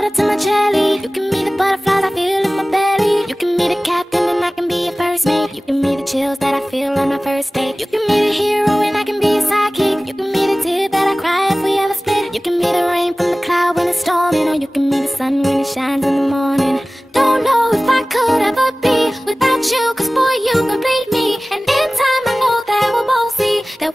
butter to my jelly. You can be the butterflies I feel in my belly. You can be the captain and I can be a first mate. You can be the chills that I feel on my first date. You can be the hero and I can be a sidekick. You can be the tear that I cry if we ever split. You can be the rain from the cloud when it's storming, or you can be the sun when it shines in the morning. Don't know if I could ever be without you, cause boy, you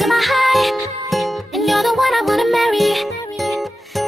to my high, and you're the one I wanna marry.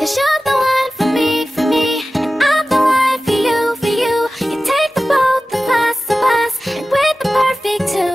Cause you're the one for me, for me. And I'm the one for you, for you. You take the both of us, of us. And we're the perfect two,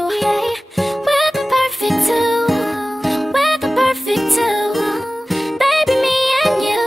We're the perfect two. We're the perfect two. Baby, me and you.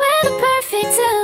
We're the perfect two.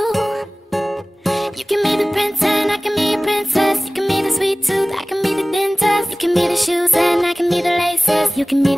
You can be the prince and I can be a princess. You can be the sweet tooth, I can be the dentist. You can be the shoes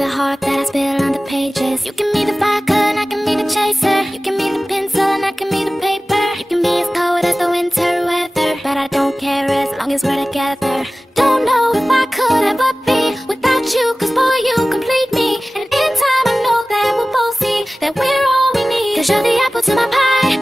the heart that I spill on the pages. You can be the vodka and I can be the chaser. You can be the pencil and I can be the paper. You can be as cold as the winter weather But I don't care as long as we're together. Don't know if I could ever be without you Cause boy you complete me. And in time I know that we'll both see That we're all we need. Cause you're the apple to my pie.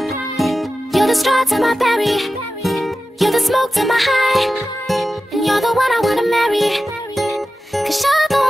You're the straw to my berry. You're the smoke to my high. And you're the one I wanna marry. Cause you're the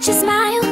the way you smile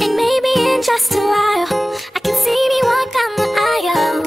And maybe in just a while I can see me walk down the aisle.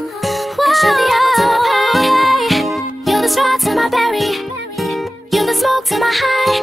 Cause you're the apple to my pie. You're the straw to my berry. You're the smoke to my high.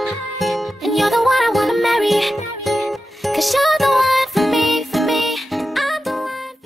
And you're the one I wanna marry. Cause you're the one for me, for me. I'm the one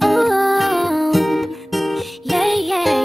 for Ooh, yeah, yeah, yeah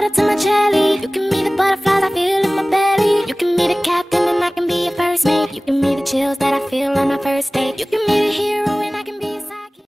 butter to my jelly. You can be the butterflies I feel in my belly. You can be the captain and I can be your first mate. You can be the chills that I feel on my first